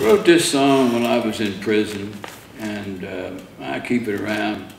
wrote this song when I was in prison, and uh, I keep it around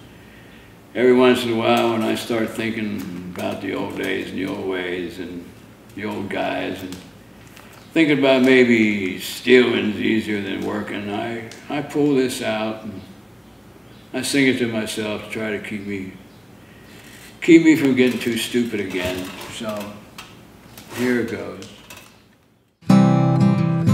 every once in a while when I start thinking about the old days and the old ways and the old guys and thinking about maybe stealing's easier than working. I, I pull this out and I sing it to myself to try to keep me keep me from getting too stupid again. So here it goes.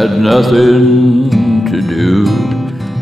Got nothing to do,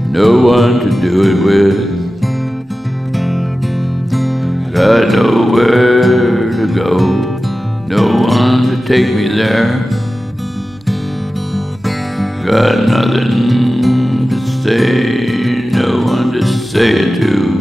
no one to do it with. Got nowhere to go, no one to take me there. Got nothing to say, no one to say it to.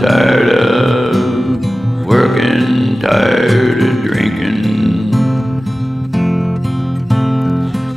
Tired of working, tired of drinking,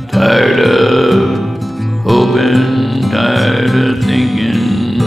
tired of hoping, tired of thinking,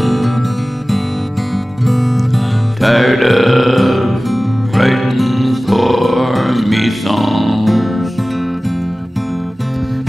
tired of writing for me songs,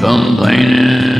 complaining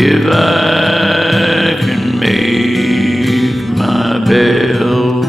if I can make my bail.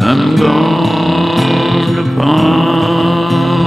I'm going to Punxsutawney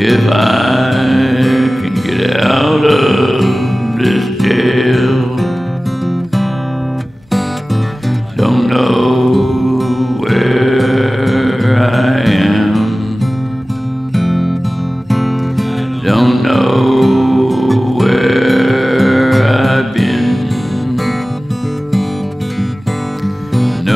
if I can get out of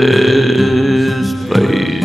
this place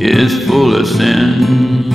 is full of sin.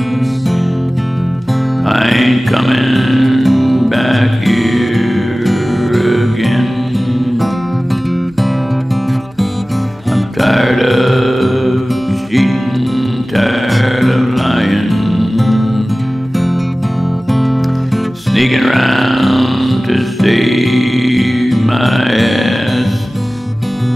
I ain't coming back here again. I'm tired of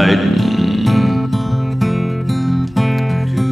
tired of hiding,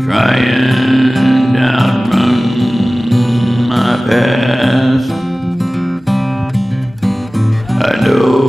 trying to outrun my past. I know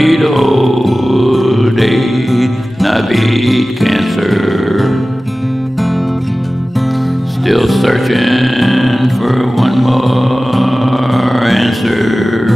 Old age, and beat cancer. Still searching for one more answer.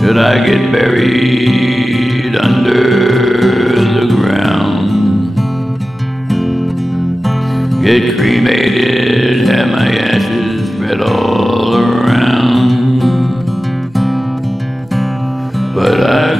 Should I get buried under the ground? Get cremated, have my ashes spread all around.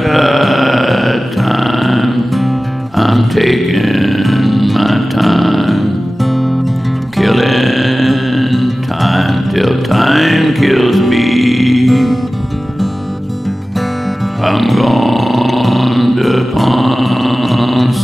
Got time, I'm taking my time, killing time till time kills me. I'm gone to Punxsutawney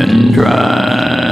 and try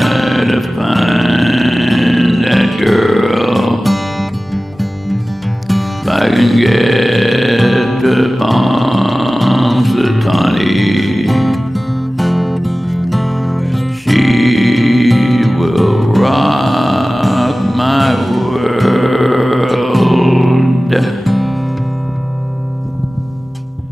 Get to Punxsutawney,